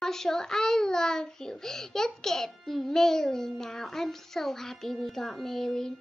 Marshall, I love you. Let's get married now. I'm so happy we got married.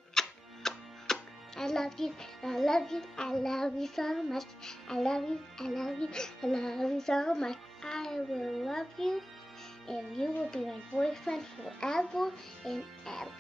I love you, I love you, I love you so much. I love you, I love you, I love you so much. I will love you, and you will be my boyfriend forever and ever.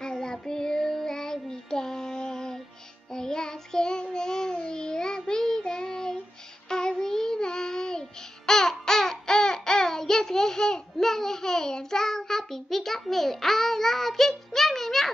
I love you every day. I ask Yes, hey, hey. I'm so happy we got married. I love you. Meow, meow, meow.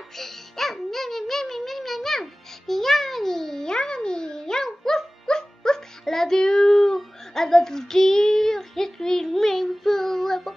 Meow, meow, meow, meow, meow, meow, meow. Meow, meow, meow. Woof, woof, woof. I love you. I love you, dear. We remain forever.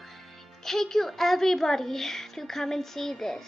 Thank you, everybody, to come and see this.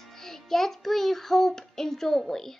Let's bring hope and joy.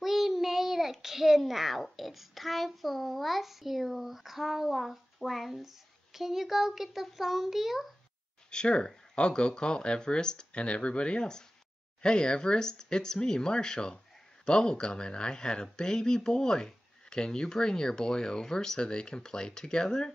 We made a kid now. It's time for us to call our friends. Can you go get the phone, dear? Sure, I'll go call Everest and everybody else. Hey, Everest, it's me, Marshall. Bubblegum and I had a baby boy. Can you bring your boy over so they can play together?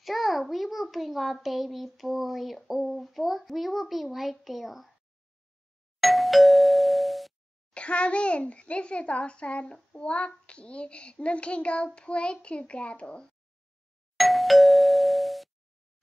Sure, we will bring our baby boy over. We will be right there. Come in. This is our son, Rocky. Then can go play together.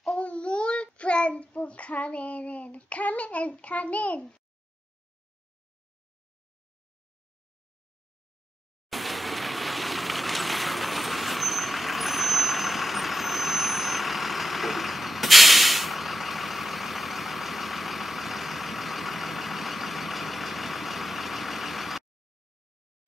Oh, more friends will come in and come in come in.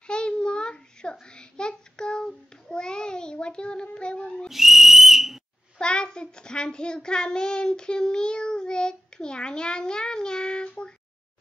Hey Marshall, let's go What do you want to play with me? Class, it's time to come into music. Meow, meow, meow, meow.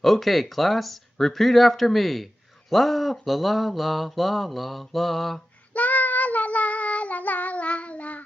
Okay, class, repeat after me. La la la la la. La la la la la la la.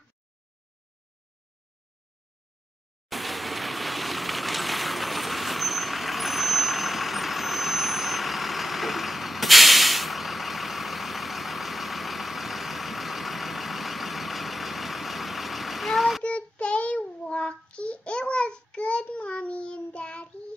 How was your day, Rocky? It was good, Mommy and Daddy.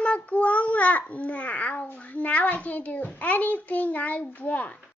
I'm a grown up now. Now I can do anything I want.